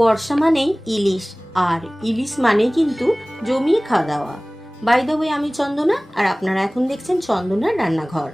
বর্ষা মানেই ইলিশ, আর ইলিশ মানে কিন্তু জমিয়ে খাওয়া দাওয়া বাই আমি চন্দনা, আর আপনারা এখন দেখছেন চন্দনার রান্নাঘর।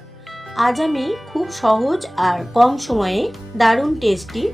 আজ আমি খুব সহজ আর কম সময়ে দারুণ টেস্টি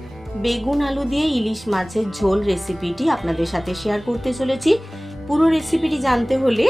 বেগুন আলু দিয়ে ইলিশ মাছের ঝোল রেসিপিটি আপনাদের সাথে শেয়ার করতে চলেছি। পুরো রেসিপিটি জানতে হলে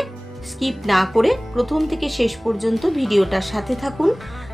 স্কিপ না করে প্রথম থেকে শেষ পর্যন্ত ভিডিওটার সাথে থাকুন।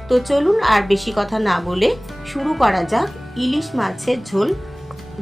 তো চলুন আর বেশি কথা না বলে শুরু করা যাক ইলিশ মাছের ঝোল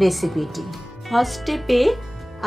রেসিপিটি ফার্স্ট স্টেপে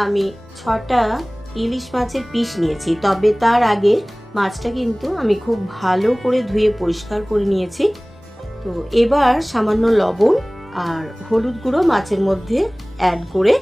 আমি ছটা ইলিশ মাছের পিস নিয়েছি, তবে তার আগে মাছটা কিন্তু আমি খুব ভালো করে ধুয়ে পরিষ্কার করে নিয়েছি। তো এবার সামান্য লবণ আর হলুদ গুঁড়ো মাছের মধ্যে অ্যাড করে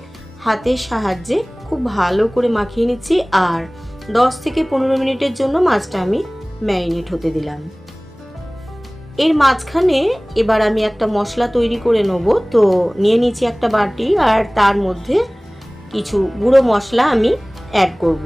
হাতের সাহায্যে খুব ভালো করে মাখিয়ে নিচ্ছি আর দশ থেকে পনেরো মিনিটের জন্য মাছটা আমি ম্যারিনেট হতে দিলাম। এর মাঝখানে এবার আমি একটা মশলা তৈরি করে নেব। তো নিয়ে নিচ্ছি একটা বাটি আর তার মধ্যে কিছু গুঁড়ো মশলা আমি অ্যাড করব।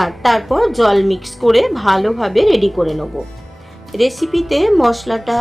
আর তারপর জল মিক্স করে ভালোভাবে রেডি করে নেব। রেসিপিতে মশলাটা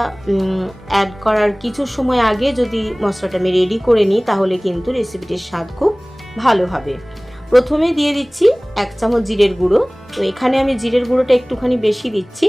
অ্যাড করার কিছু সময় আগে যদি মশলাটা আমি রেডি করে নিই, তাহলে কিন্তু রেসিপিটির স্বাদ খুব ভালো হবে। প্রথমে দিয়ে দিচ্ছি এক চামচ জিরের গুঁড়ো। তো এখানে আমি জিরের গুঁড়োটা একটুখানি বেশি দিচ্ছি।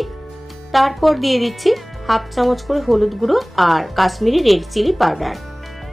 তারপর দিয়ে দিচ্ছি হাফ চামচ করে হলুদ গুঁড়ো আর Kashmiri red chilli powder.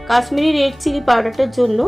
Kashmiri red chilli পাউডারটার জন্য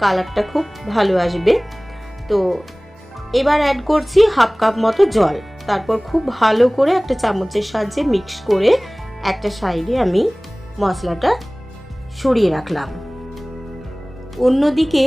কালারটা খুব ভালো আসবে। তো এবার অ্যাড করছি হাফ কাপ মতো জল। তারপর খুব ভালো করে একটা চামচের সাহায্যে মিক্স করে একটা সাইডে আমি মশলাটা সরিয়ে রাখলাম। অন্যদিকে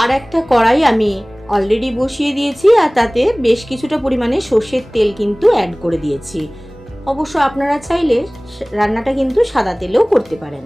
আর একটা কড়াই আমি অলরেডি বসিয়ে দিয়েছি আর তাতে বেশ কিছুটা পরিমাণে সর্ষের তেল কিন্তু অ্যাড করে দিয়েছি। অবশ্য আপনারা চাইলে রান্নাটা কিন্তু সাদা তেলেও করতে পারেন।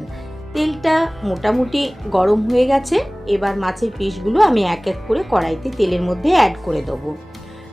তেলটা মোটামুটি গরম হয়ে গেছে, এবার মাছের পিসগুলো আমি এক এক করে কড়াইতে তেলের মধ্যে অ্যাড করে দেবো।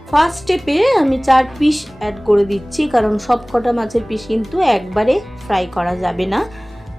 ফার্স্ট স্টেপে আমি চার পিস অ্যাড করে দিচ্ছি, কারণ সব কটা মাছের পিস কিন্তু একবারে ফ্রাই করা যাবে না।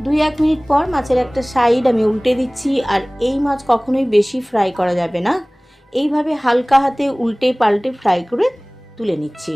দুই এক মিনিট পর মাছের একটা সাইড আমি উল্টে দিচ্ছি, আর এই মাছ কখনোই বেশি ফ্রাই করা যাবে না। এইভাবে হালকা হাতে উল্টে পাল্টে ফ্রাই করে তুলে নিচ্ছি।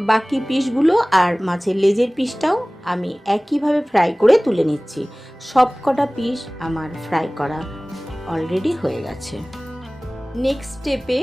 বাকি পিসগুলো আর মাছের লেজের পিসটাও আমি একইভাবে ফ্রাই করে তুলে নিচ্ছি। সব কটা পিস আমার ফ্রাই করা অলরেডি হয়ে গেছে। নেক্সট স্টেপে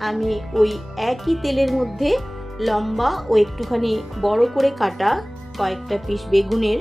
আমি ওই একই তেলের মধ্যে লম্বা ও একটুখানি বড় করে কাটা কয়েকটা পিস বেগুনের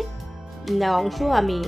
অংশ আমি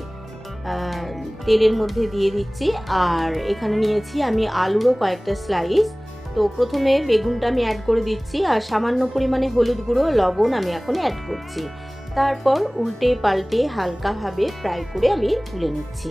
তেলের মধ্যে দিয়ে দিচ্ছি। আর এখানে নিয়েছি আমি আলুরও কয়েকটা স্লাইস তো প্রথমে বেগুনটা আমি অ্যাড করে দিচ্ছি আর সামান্য পরিমাণে হলুদ গুঁড়ো, লবণ আমি এখন অ্যাড করছি। তারপর উল্টে পাল্টে হালকাভাবে ফ্রাই করে আমি তুলে নিচ্ছি।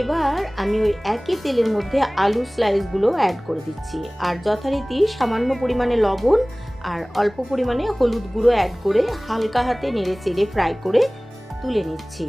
এবার আমি ওই একই তেলের মধ্যে আলু স্লাইসগুলো অ্যাড করে দিচ্ছি। আর যথারীতি সামান্য পরিমাণে লবণ আর অল্প পরিমাণে হলুদ গুঁড়ো অ্যাড করে হালকা হাতে নেড়ে চেড়ে ফ্রাই করে তুলে নিচ্ছি।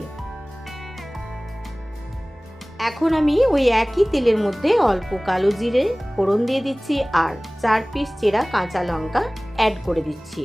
এখন আমি ওই একই তেলের মধ্যে অল্প কালো জিরে, ফোড়ন দিয়ে দিচ্ছি আর চার পিস চেরা কাঁচা লঙ্কা অ্যাড করে দিচ্ছি।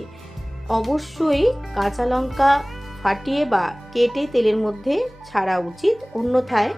অবশ্যই কাঁচা লঙ্কা ফাটিয়ে বা কেটে তেলের মধ্যে ছাড়া উচিত, অন্যথায়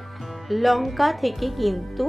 লঙ্কা থেকে কিন্তু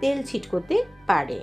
তেল ছিটকোতে পারে।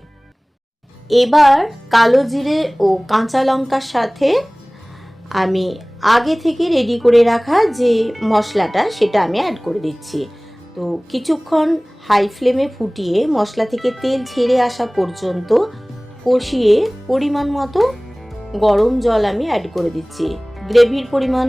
এবার কালো জিরে ও কাঁচা লঙ্কার সাথে আমি আগে থেকে রেডি করে রাখা যে মশলাটা, সেটা আমি অ্যাড করে দিচ্ছি। তো কিছুক্ষণ হাই ফ্লেমে ফুটিয়ে মশলা থেকে তেল ছেড়ে আসা পর্যন্ত কষিয়ে পরিমাণ মতো গরম জল আমি অ্যাড করে দিচ্ছি। গ্রেভির পরিমাণ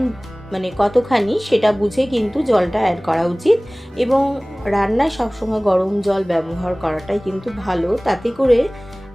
মানে কতখানি সেটা বুঝে কিন্তু জলটা অ্যাড করা উচিত এবং রান্নায় সবসময় গরম জল ব্যবহার করাটাই কিন্তু ভালো, তাতে করে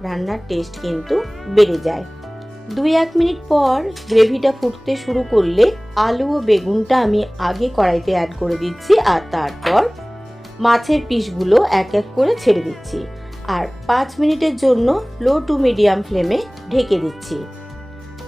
রান্নার টেস্ট কিন্তু বেড়ে যায়। দুই এক মিনিট পর গ্রেভিটা ফুটতে শুরু করলে আলু ও বেগুনটা আমি আগে কড়াইতে অ্যাড করে দিচ্ছি আর তারপর মাছের পিসগুলো এক এক করে ছেড়ে দিচ্ছি। আর পাঁচ মিনিটের জন্য লো টু মিডিয়াম ফ্লেমে ঢেকে দিচ্ছি।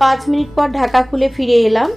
পাঁচ মিনিট পর ঢাকা খুলে ফিরে এলাম।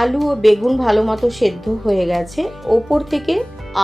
আলু ও বেগুন ভালো মতো সেদ্ধ হয়ে গেছে। ওপর থেকে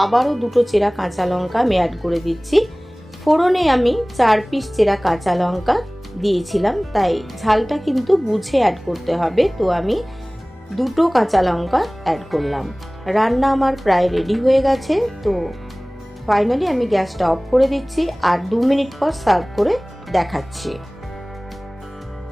আবারও দুটো চেরা কাঁচা লঙ্কা আমি অ্যাড করে দিচ্ছি। ফোড়নে আমি চার পিস চেরা কাঁচা লঙ্কা দিয়েছিলাম, তাই ঝালটা কিন্তু বুঝে অ্যাড করতে হবে। তো আমি দুটো কাঁচা লঙ্কা অ্যাড করলাম। রান্না আমার প্রায় রেডি হয়ে গেছে, তো ফাইনালি আমি গ্যাসটা অফ করে দিচ্ছি আর দু মিনিট পর সার্ভ করে দেখাচ্ছি।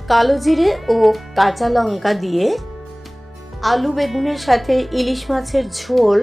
কালো জিরে ও কাঁচা লঙ্কা দিয়ে আলু বেগুনের সাথে ইলিশ মাছের ঝোল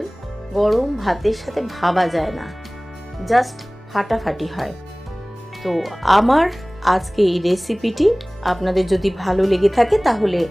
গরম ভাতের সাথে ভাবা যায় না জাস্ট ফাটাফাটি হয়। তো আমার আজকে এই রেসিপিটি আপনাদের যদি ভালো লেগে থাকে তাহলে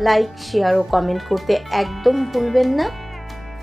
লাইক শেয়ার ও কমেন্ট করতে একদম ভুলবেন না।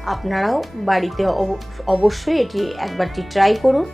আপনারাও বাড়িতে অব- অবশ্যই এটি একবারটি ট্রাই করুন।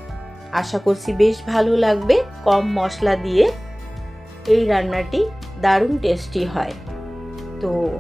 আশা করছি বেশ ভালো লাগবে। কম মশলা দিয়ে এই রান্নাটি দারুণ টেস্টি হয়। তো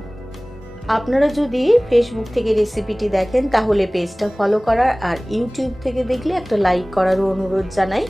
আপনারা যদি ফেসবুক থেকে রেসিপিটি দেখেন, তাহলে পেজটা ফলো করার আর ইউটিউব থেকে দেখলে একটা লাইক করারও অনুরোধ জানাই।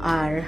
আর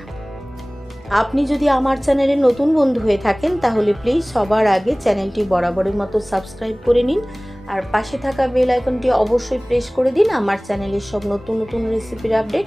আপনি যদি আমার চ্যানেলে নতুন বন্ধু হয়ে থাকেন, তাহলে প্লিজ সবার আগে চ্যানেলটি বরাবরের মতো সাবস্ক্রাইব করে নিন। আর পাশে থাকা বেল আইকনটি অবশ্যই প্রেস করে দিন আমার চ্যানেলের সব নতুন নতুন রেসিপির আপডেট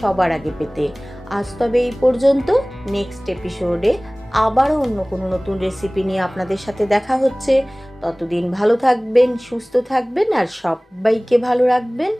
সবার আগে পেতে। আজ তবে এই পর্যন্ত নেক্সট এপিসোডে আবারও অন্য কোনো নতুন রেসিপি নিয়ে আপনাদের সাথে দেখা হচ্ছে। ততদিন ভালো থাকবেন, সুস্থ থাকবেন আর সবাইকে ভালো রাখবেন।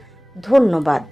ধন্যবাদ।